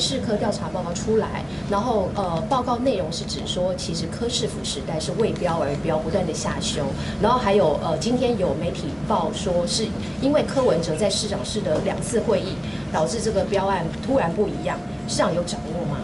市科调查报告出来，然后呃，报告内容是指说，其实柯市府时代是为标而标，不断的下修，然后还有呃，今天有媒体报说，是因为柯文哲在市长室的两次会议，导致这个标案突然不一样，市长有掌握吗？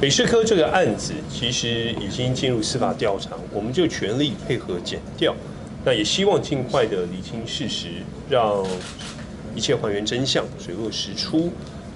北市科这个案子其实已经进入司法调查，我们就全力配合检调，那也希望尽快的理清事实，让一切还原真相，水落石出。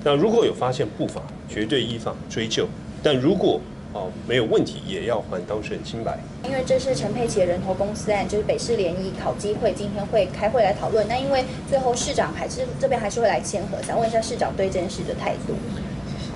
那如果有发现不法，绝对依法追究；但如果哦没有问题，也要还当事人清白。因为这是陈佩琪的人头公司案，就是北市联谊考机会今天会开会来讨论。那因为最后市长还是这边还是会来签合，想问一下市长对这件事的态度。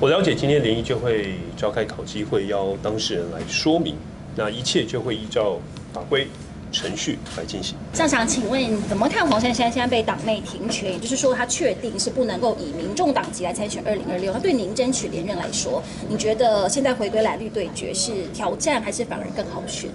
我了解今天联谊就会召开考机会，邀当事人来说明，那一切就会依照法规。程序来进行。这样想请问，怎么看黄珊珊现在被党内停权？也就是说，他确定是不能够以民众党籍来参选二零二六。他对您争取连任来说，你觉得现在回归蓝绿对决是挑战，还是反而更好选？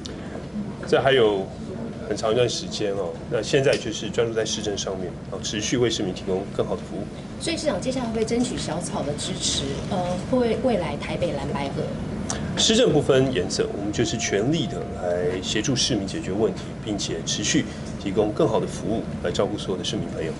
这还有很长一段时间哦。那现在就是专注在市政上面，啊，持续为市民提供更好的服务。所以市长接下来会争取小草的支持，呃，会未来台北蓝白合。施政不分颜色，我们就是全力的来协助市民解决问题，并且持续提供更好的服务来照顾所有的市民朋友。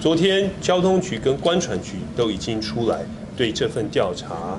昨天交通局跟关船局都已经出来对这份调查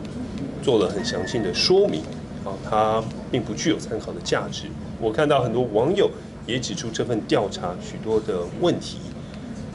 做了很详细的说明，啊，它并不具有参考的价值。我看到很多网友也指出这份调查许多的问题，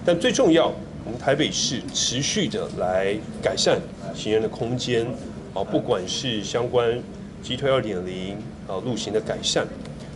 但最重要，我们台北市持续的来改善行人的空间。啊，不管是相关集推二点零啊路型的改善，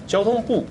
交通部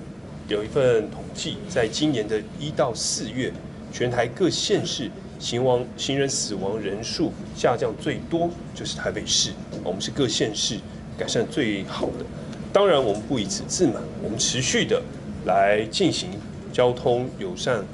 有一份统计，在今年的一到四月，全台各县市行亡行人死亡人数下降最多，就是台北市。我们是各县市改善最好的。当然，我们不以此自满，我们持续的来进行交通友善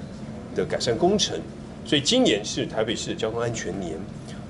的改善工程。所以今年是台北市的交通安全年，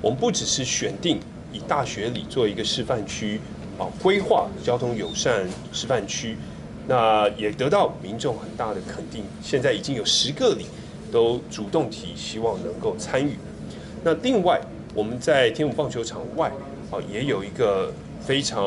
我们不只是选定。以大学里做一个示范区，啊，规划交通友善示范区，那也得到民众很大的肯定。现在已经有十个里都主动提，希望能够参与。那另外，我们在天母棒球场外，啊，也有一个非常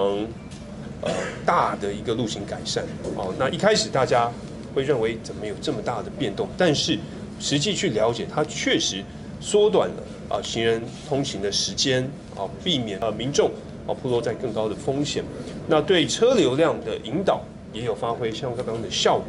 呃大的一个路型改善。哦，那一开始大家会认为怎么有这么大的变动？但是实际去了解，它确实缩短了。啊，行人通行的时间啊，避免啊民众啊暴露在更高的风险。那对车流量的引导也有发挥相当的效果。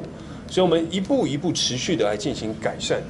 所以，我们一步一步持续的来进行改善，